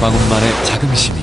광운만의 자긍심이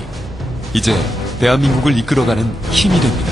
이제 대한민국을 이끌어가는 힘이 됩니다.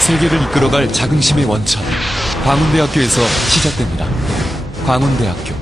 세계를 이끌어갈 자긍심의 원천, 광운대학교에서 시작됩니다. 광운대학교.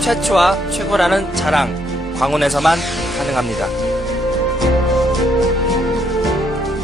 최초와 최고라는 자랑, 광운에서만 가능합니다.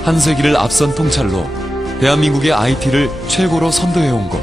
한 세기를 앞선 통찰로 대한민국의 IT를 최고로 선도해온 곳.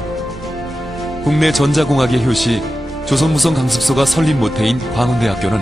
국내 전자공학의 효시 조선무성 강습소가 설립 모태인 광운대학교는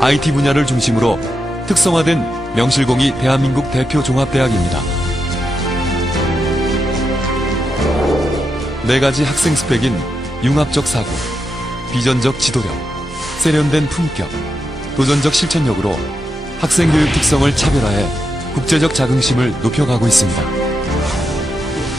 IT 분야를 중심으로 특성화된 명실공히 대한민국 대표 종합대학입니다. 네 가지 학생 스펙인 융합적 사고, 비전적 지도력, 세련된 품격, 도전적 실천력으로 학생 교육 특성을 차별화해 국제적 자긍심을 높여가고 있습니다.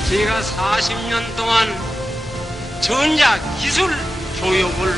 제가 40년 동안 전자 기술 교육을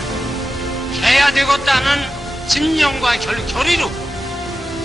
해야 되겠다는 집념과 결, 결의로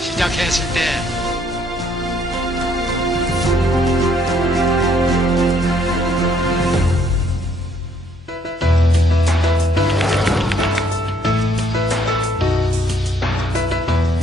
시작했을 때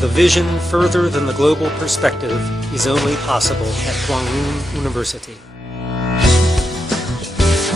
The vision further than the global perspective is only possible at Kwangwon University.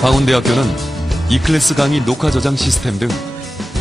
광운대학교는 E클래스 강의 녹화 저장 시스템 등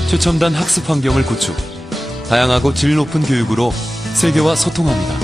최첨단 학습 환경을 구축, 다양하고 질 높은 교육으로 세계와 소통합니다.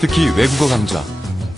특히 외국어 강좌,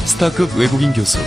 스타급 외국인 교수,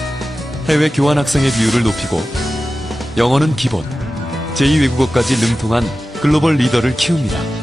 해외 교환 학생의 비율을 높이고 영어는 기본, 제2외국어까지 능통한 글로벌 리더를 키웁니다.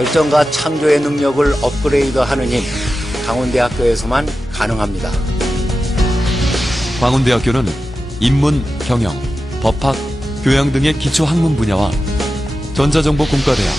열정과 창조의 능력을 업그레이드하는 힘, 강원대학교에서만 가능합니다. 광운대학교는 인문, 경영, 법학, 교양 등의 기초 학문 분야와 전자정보공과대학,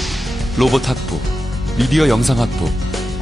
로봇학부, 미디어 영상학부,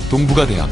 동부가대학,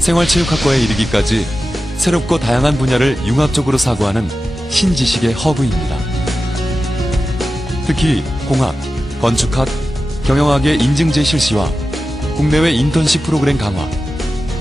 생활체육학과에 이르기까지 새롭고 다양한 분야를 융합적으로 사고하는 신지식의 허브입니다. 특히 공학, 건축학, 경영학의 인증제 실시와 국내외 인턴십 프로그램 강화,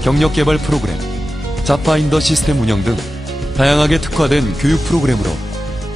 경력 개발 프로그램, 자파인더 시스템 운영 등 다양하게 특화된 교육 프로그램으로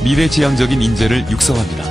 미래지향적인 인재를 육성합니다.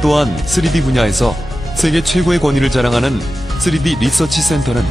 또한 3D 분야에서 세계 최고의 권위를 자랑하는 3D 리서치 센터는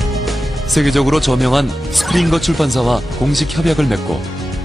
세계적으로 저명한 스프링거 출판사와 공식 협약을 맺고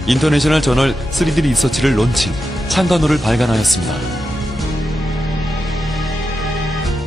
인터내셔널 저널 3D 리서치를 론칭, 창간호를 발간하였습니다.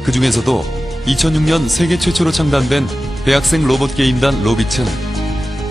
그 중에서도 2006년 세계 최초로 창단된 대학생 로봇 게임단 로비츠는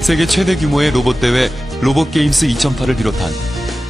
세계 최대 규모의 로봇 대회 로봇 게임스 2008을 비롯한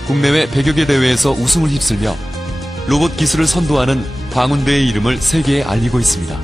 국내외 100여 개 대회에서 우승을 휩쓸며 로봇 기술을 선도하는 광운대의 이름을 세계에 알리고 있습니다.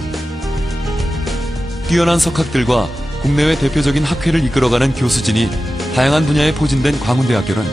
뛰어난 석학들과 국내외 대표적인 학회를 이끌어가는 교수진이 다양한 분야에 포진된 광운대학교는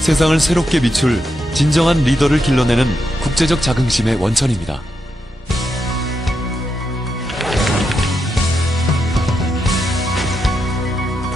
세상을 새롭게 비출 진정한 리더를 길러내는 국제적 자긍심의 원천입니다.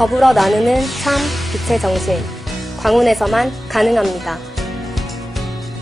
더불어 나누는 참 빛의 정신. 광운에서만 가능합니다.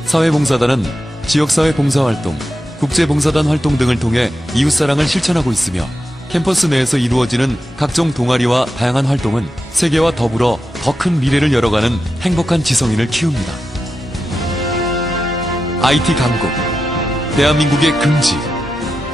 사회봉사단은 지역사회 봉사활동, 국제봉사단 활동 등을 통해 이웃사랑을 실천하고 있으며 캠퍼스 내에서 이루어지는 각종 동아리와 다양한 활동은 세계와 더불어 더 큰 미래를 열어가는 행복한 지성인을 키웁니다. IT 강국, 대한민국의 긍지,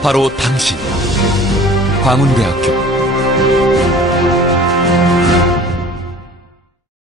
바로 당신, 광운대학교.